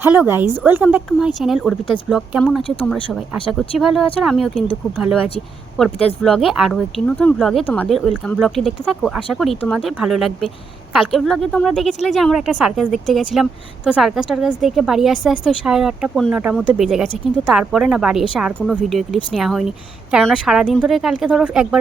Hello guys welcome back to my channel Arpita's blog কেমন আছো তোমরা সবাই? আশা করছি ভালো আছো আমিও কিন্তু খুব ভালো আছি। অর্পিতাস ব্লগে আরও একটি নতুন ব্লগে তোমাদের ওয়েলকাম ব্লগটি দেখতে থাকো, আশা করি তোমাদের ভালো লাগবে। কালকের ব্লগে তোমরা দেখেছিলে যে আমরা একটা সার্কাস দেখতে গেছিলাম। তো সার্কাস টার্কাস দেখে বাড়ি আসতে আসতে সাড়ে আটটা, পনেরোটার মতো বেজে গেছে। কিন্তু তারপরে না বাড়ি এসে আর কোনো ভিডিও ক্লিপস নেওয়া হয়নি। কেননা সারাদিন ধরে কালকে ধরো একবার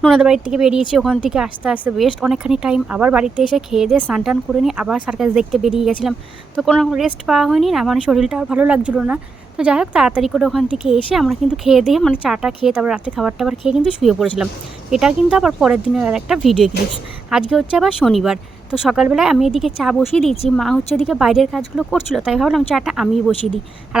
নোনাদের বাড়ির থেকে বেরিয়েছি, ওখান থেকে আস্তে আস্তে বেস্ট অনেকখানি টাইম আবার বাড়িতে এসে খেয়ে দিয়ে স্নান টান করে নিয়ে আবার সার্কাস দেখতে বেরিয়ে গেছিলাম। তো কোনো রেস্ট পাওয়া হয়নি না মানে শরীরটা আর ভালো লাগছিল না। তো যাই হোক, তাড়াতাড়ি করে ওখান থেকে এসে আমরা কিন্তু খেয়ে দিয়ে মানে চাটা খেয়ে তারপর রাতে খাবার টাবার খেয়ে কিন্তু শুয়ে পড়েছিলাম। এটা কিন্তু আবার পরের দিনের আর একটা ভিডিও ক্লিপস আজকে হচ্ছে আবার শনিবার। তো সকালবেলায় আমি এদিকে চা বসিয়ে দিয়েছি, মা হচ্ছে ওদিকে বাইরের কাজগুলো করছিল, তাই ভাবলাম চাটা আমিই বসিয়ে দিই। আর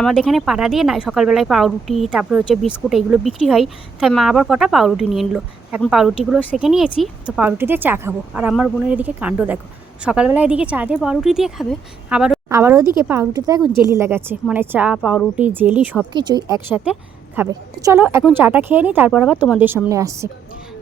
আমাদের এখানে পাড়া দিয়ে না, সকালবেলায় পাউরুটি, তারপরে হচ্ছে বিস্কুট এইগুলো বিক্রি হয়, তাই মা আবার কটা পাউরুটি নিয়ে নিলো। এখন পাউরুটিগুলো সেকে নিয়েছি, তো পাউরুটি দিয়ে চা খাব। আর আমার বোনের এদিকে কাণ্ড দেখো। সকালবেলা এদিকে চা দিয়ে পাউরুটি দিয়ে খাবে, আবার আবার ওদিকে পাউরুটিতে এখন জেলি লাগাচ্ছে। মানে চা, পাউরুটি, জেলি সব কিছুই একসাথে খাবে। তো চলো এখন চাটা খেয়ে নিই, তারপর আবার তোমাদের সামনে আসছি।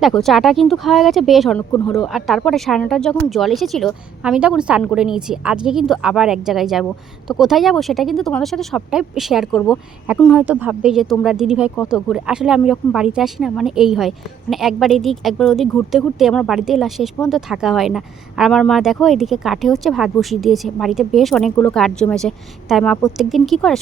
দেখো, চাটা কিন্তু খাওয়া গেছে বেশ অনেকক্ষণ হলো, আর তারপরে সাড়ে নটার যখন জল এসেছিল, আমি তখন স্নান করে নিয়েছি। আজকে কিন্তু আবার এক জায়গায় যাব। তো কোথায় যাব সেটা কিন্তু তোমাদের সাথে সবটাই শেয়ার করব। এখন হয়তো ভাববে যে তোমরা দিদিভাই কত ঘুরে, আসলে আমি যখন বাড়িতে আসি না মানে এই হয় মানে একবার এদিক, একবার ওদিক ঘুরতে ঘুরতে আমার বাড়িতে এলা শেষ পর্যন্ত থাকা হয় না। আর আমার মা দেখো এদিকে কাঠে হচ্ছে ভাত বসিয়ে দিয়েছে, বাড়িতে বেশ অনেকগুলো কাঠ জমেছে। তাই মা প্রত্যেক দিন কী করে,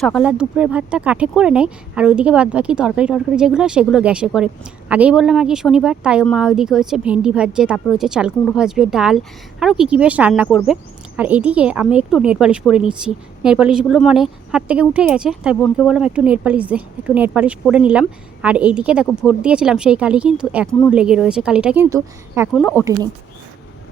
সকাল আর দুপুরের ভাতটা কাঠে করে নেয়, আর ওইদিকে বাদ বাকি তরকারি টরকারি যেগুলো সেগুলো গ্যাসে করে। আগেই বললাম আজকে শনিবার তাইও মা ওইদিকে হচ্ছে ভেন্ডি ভাজছে তারপর হচ্ছে চাল কুমড়ো ভাজবে ডাল আরও কী কী বেশ রান্না করবে। আর এদিকে আমি একটু নেট পালিশ পরে নিচ্ছি। নেট পালিশগুলো মানে হাত থেকে উঠে গেছে তাই বোনকে বললাম একটু নেট পালিশ দে। একটু নেট পালিশ পরে নিলাম। আর এইদিকে দেখো ভোট দিয়েছিলাম সেই কালি কিন্তু এখনও লেগে রয়েছে। কালিটা কিন্তু এখনও ওঠেনি।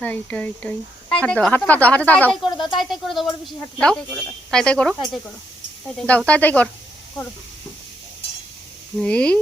তাই তাই তাই। হাত দাও হাত দাও হাতে দাও তাই করে দাও তাই তাই করে দাও বড় বেশি হাত। দাও। তাই করে। দাও তাই তাই করো। তাই তাই করো। তাই তাই দাও তাই তাই কর। করো। এই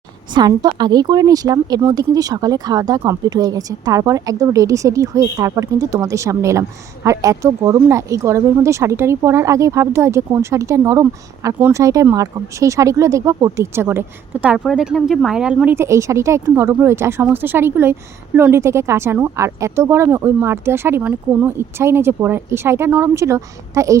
স্নান তো আগেই করে নিয়েছিলাম, এর মধ্যে কিন্তু সকালে খাওয়া দাওয়া কমপ্লিট হয়ে গেছে। তারপর একদম রেডি সেডি হয়ে তারপর কিন্তু তোমাদের সামনে এলাম। আর এত গরম না, এই গরমের মধ্যে শাড়ি টাড়ি পরার আগেই ভাবতে হয় যে কোন শাড়িটা নরম আর কোন শাড়িটায় মার কম। সেই শাড়িগুলো দেখবা পরতে ইচ্ছা করে। তো তারপরে দেখলাম যে মায়ের আলমারিতে এই শাড়িটা একটু নরম রয়েছে আর সমস্ত শাড়িগুলোই লন্ডি থেকে কাচানো। আর এত গরমে ওই মার দেওয়া শাড়ি মানে কোনো ইচ্ছাই নেই যে পরার। এই শাড়িটা নরম ছিল, তাই এই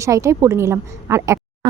শাড়িটাই পরে নিলাম। আর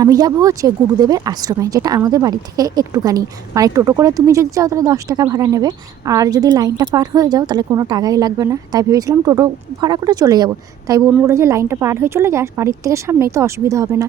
আমি যাব হচ্ছে গুরুদেবের আশ্রমে, যেটা আমাদের বাড়ি থেকে একটুখানি। মানে টোটো করে তুমি যদি যাও তাহলে দশ টাকা ভাড়া নেবে। আর যদি লাইনটা পার হয়ে যাও তাহলে কোনো টাকাই লাগবে না। তাই ভেবেছিলাম টোটো ভাড়া করে চলে যাব। তাই বোন বলে যে লাইনটা পার হয়ে চলে যাস, বাড়ির থেকে সামনেই তো অসুবিধা হবে না।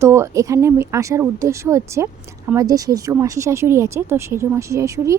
তো এখানে আসার উদ্দেশ্য হচ্ছে, আমার যে সেজো মাসি শাশুড়ি আছে, তো সেজো মাসি শাশুড়ি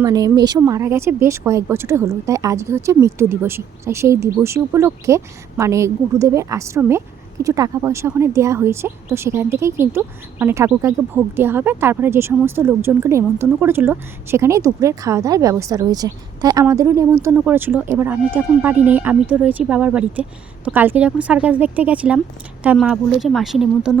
মানে মেশো মারা গেছে বেশ কয়েক বছরে হলো। তাই আজকে হচ্ছে মৃত্যু দিবসী। তাই সেই দিবসী উপলক্ষে মানে গুরুদেবের আশ্রমে কিছু টাকা পয়সা ওখানে দেওয়া হয়েছে। তো সেখান থেকেই কিন্তু মানে ঠাকুরকে আগে ভোগ দেওয়া হবে। তারপরে যে সমস্ত লোকজনকে নেমন্তন্ন করেছিল, সেখানেই দুপুরের খাওয়া দাওয়ার ব্যবস্থা রয়েছে। তাই আমাদেরও নেমন্তন্ন করেছিল। এবার আমি তো এখন বাড়ি নেই, আমি তো রয়েছি বাবার বাড়িতে। তো কালকে যখন সার্কাস দেখতে গেছিলাম, তাই মা বলল যে মাসি নেমন্তন্ন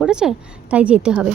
করেছে, তাই যেতে হবে।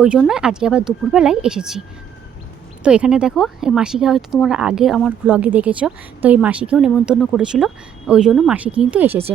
ওই জন্য আজকে আবার দুপুরবেলায় এসেছি। তো এখানে দেখো, এই মাসিকে হয়তো তোমরা আগে আমার ব্লগে দেখেছ, তো এই মাসিকেও নেমন্তন্ন করেছিল। ওই জন্য মাসি কিন্তু এসেছে।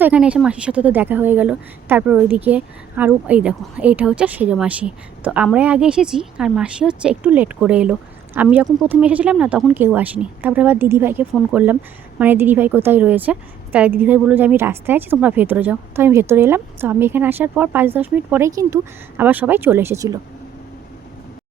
তো এখানে এসে মাসির সাথে তো দেখা হয়ে গেল। তারপর ওইদিকে আরও, এই দেখো, এইটা হচ্ছে সেজো মাসি। তো আমরাই আগে এসেছি, আর মাসি হচ্ছে একটু লেট করে এলো। আমি যখন প্রথমে এসেছিলাম না, তখন কেউ আসেনি। তারপরে আবার দিদিভাইকে ফোন করলাম মানে দিদিভাই কোথায় রয়েছে? তাই দিদিভাই বলল যে, আমি রাস্তায় আছি, তোমরা ভেতরে যাও। তো আমি ভেতরে এলাম। তো আমি এখানে আসার পর পাঁচ দশ মিনিট পরেই কিন্তু আবার সবাই চলে এসেছিল।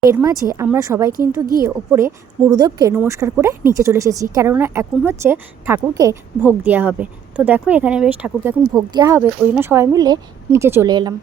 এর মাঝে আমরা সবাই কিন্তু গিয়ে ওপরে গুরুদেবকে নমস্কার করে নিচে চলে এসেছি। কেননা এখন হচ্ছে ঠাকুরকে ভোগ দেওয়া হবে। তো দেখো এখানে বেশ ঠাকুরকে এখন ভোগ দেওয়া হবে, ওই জন্য সবাই মিলে নিচে চলে এলাম।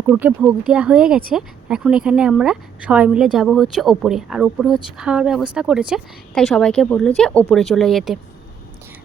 ঠাকুরকে ভোগ দেওয়া হয়ে গেছে, এখন এখানে আমরা সবাই মিলে যাব হচ্ছে ওপরে। আর ওপরে হচ্ছে খাওয়ার ব্যবস্থা করেছে, তাই সবাইকে বলল যে ওপরে চলে যেতে।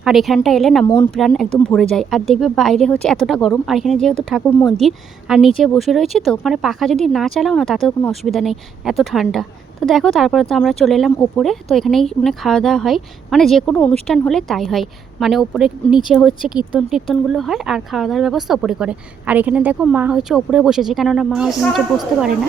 আর এখানটা এলে না মন প্রাণ একদম ভরে যায়। আর দেখবে বাইরে হচ্ছে এতটা গরম, আর এখানে যেহেতু ঠাকুর মন্দির, আর নিচে বসে রয়েছে তো মানে পাখা যদি না চালাও না, তাতেও কোনো অসুবিধা নেই, এত ঠান্ডা। তো দেখো, তারপরে তো আমরা চলে এলাম ওপরে, তো এখানেই মানে খাওয়া দাওয়া হয়। মানে যে কোনো অনুষ্ঠান হলে তাই হয়। মানে ওপরে নিচে হচ্ছে কীর্তন টীর্তনগুলো হয়, আর খাওয়া দাওয়ার ব্যবস্থা ওপরে করে। আর এখানে দেখো, মা হচ্ছে ওপরে বসেছে, কেননা মা হচ্ছে নিচে বসতে পারে না।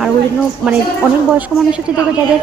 আর ওই জন্য মানে অনেক বয়স্ক মানুষ হচ্ছে দেখো যাদের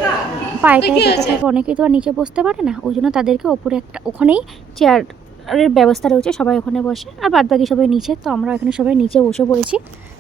পায়ে তো টায়ে কি ব্যথা হয়েছে? থাকে। অনেকেই তো আর নিচে বসতে পারে না। ওই জন্য তাদেরকে ওপরে একটা ওখানেই চেয়ারের ব্যবস্থা রয়েছে সবাই ওখানে বসে। আর বাদ বাকি সবাই নিচে তো আমরা এখানে সবাই নিচে বসে পড়েছি।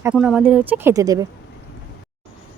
এখন আমাদের হচ্ছে খেতে দেবে।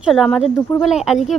চলো আমাদের দুপুরবেলায় আজকে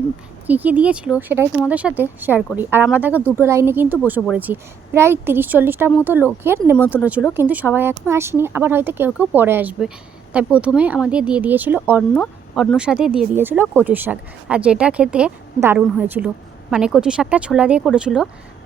কী কী দিয়েছিল সেটাই তোমাদের সাথে শেয়ার করি। আর আমরা দেখো দুটো লাইনে কিন্তু বসে পড়েছি। প্রায় তিরিশ চল্লিশটার মতো লোকের নেমন্তন্ন ছিল কিন্তু সবাই এখনও আসেনি। আবার হয়তো কেউ কেউ পরে আসবে। তাই প্রথমে আমাদের দিয়ে দিয়েছিল অন্ন অন্নর সাথে দিয়ে দিয়েছিল কচুর শাক। আর যেটা খেতে দারুণ হয়েছিল। মানে কচু শাকটা ছোলা দিয়ে করেছিল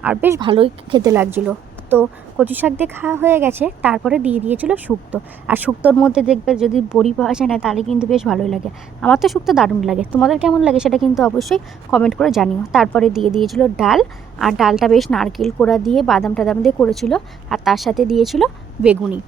আর বেশ ভালোই খেতে লাগছিল। তো কচু শাক দিয়ে খাওয়া হয়ে গেছে, তারপরে দিয়ে দিয়েছিল শুক্তো। আর শুক্তোর মধ্যে দেখবে যদি বড়ি পাওয়া যায় না, তাহলে কিন্তু বেশ ভালোই লাগে। আমার তো শুক্তো দারুণ লাগে। তোমাদের কেমন লাগে সেটা কিন্তু অবশ্যই কমেন্ট করে জানিও। তারপরে দিয়ে দিয়েছিল ডাল। আর ডালটা বেশ নারকেল কোড়া দিয়ে, বাদাম টাদাম দিয়ে করেছিল। আর তার সাথে দিয়েছিল বেগুনি।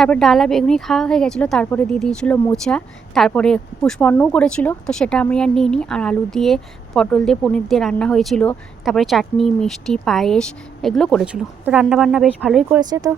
তারপর ডালা বেগুনি খাওয়া হয়ে গেছিল, তারপরে দিয়ে দিয়েছিলো মোচা, তারপরে পুষ্পন্নও করেছিল, তো সেটা আমি আর নিইনি। আর আলু দিয়ে, পটল দিয়ে, পনির দিয়ে রান্না হয়েছিল, তারপরে চাটনি, মিষ্টি, পায়েস, এগুলো করেছিল। তো রান্না বান্না বেশ ভালোই করেছে, তো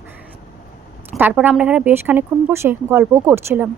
তারপর আমরা এখানে বেশ খানিক্ষণ বসে গল্পও করছিলাম।